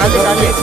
dale, dale.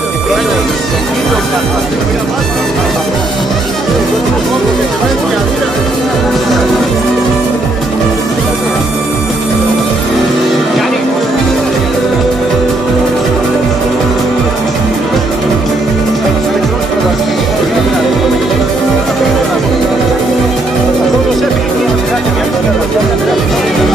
dale.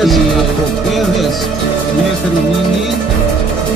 Από Πέδες μέχρι Μήνη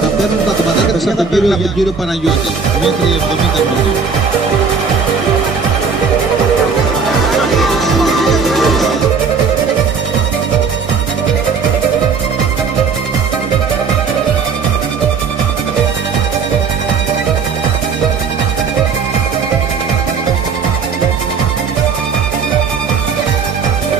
θα παίρνουν τα κομματάκια τους από τον κύριο, κύριο Παναγιώτη μέχρι 70 χρόνια.